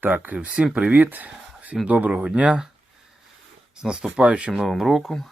Так, всім привіт, всім доброго дня. З наступаючим новим роком.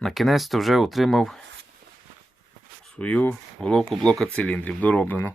На кінець то вже отримав свою головку блока циліндрів дороблену.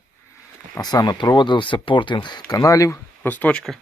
А саме проводився портинг каналів росточка,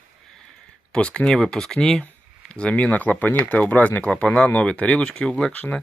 пускні, випускні, заміна клапанів, Т-образні клапана, нові тарілочки облегшені.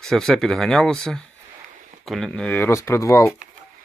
Все все підганялося. Е, Розпредвал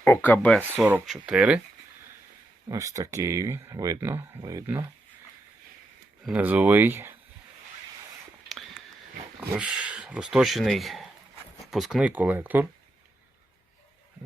ОКБ 44. Ось такий він. Видно, видно. Низовий. Також розточений впускний колектор.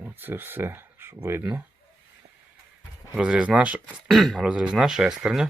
Оце все видно. Розрізна, розрізна шестерня.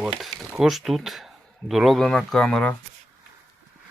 От. Також тут дороблена камера.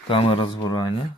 Камера згорання.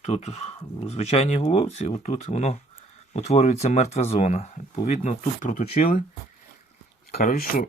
Тут у звичайній головці, отут воно утворюється мертва зона. Відповідно, тут проточили. Кажуть, що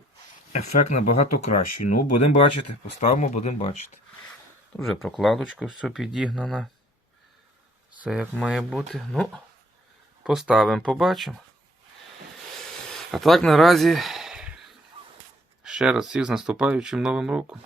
ефект набагато кращий. Ну, будемо бачити. Поставимо, будемо бачити. Тут вже прокладочка все підігнана. Все як має бути. Ну, поставимо, побачимо. А так наразі ще раз всіх з наступаючим новим роком.